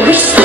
wish